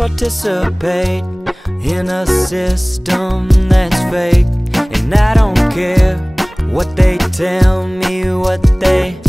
participate in a system that's fake. And I don't care what they tell me, what they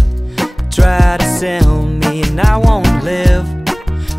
try to sell me. And I won't live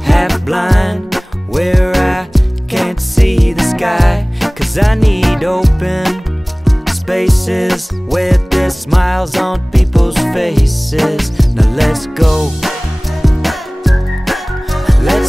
half blind where I can't see the sky. Cause I need open spaces where there's smiles on people's faces. Now let's go.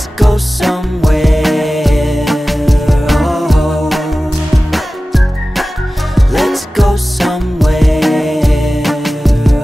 Let's go somewhere. Oh. Let's go somewhere.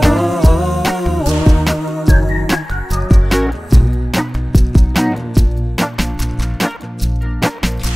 Oh.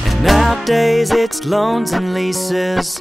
And nowadays it's loans and leases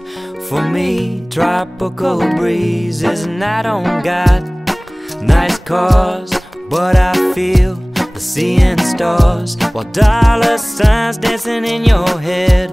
for me, tropical breezes, and I don't got nice cars, but I feel seeing stars while dollar signs dancing in your head.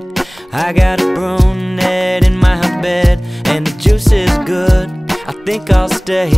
I got a brunette in my bed, and the juice is good. I think I'll stay.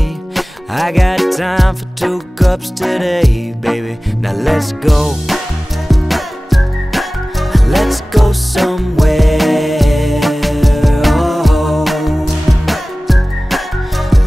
I got time for two cups today, baby. Now let's go. Let's go somewhere. Oh.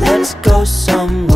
Let's go somewhere.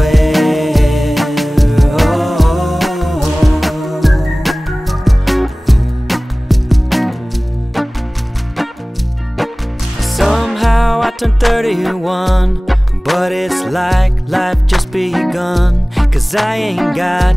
Turned 31, but it's like life just begun. Cause I ain't got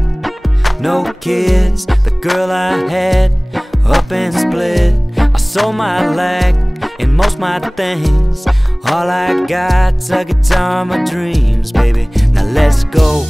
no kids. The girl I had up and split. I sold my lack and most my things. All I got's a guitar, my dreams, baby. Now let's go.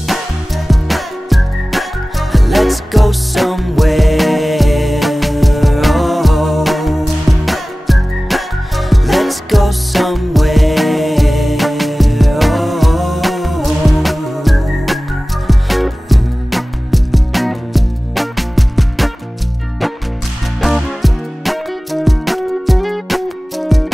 Let's go somewhere.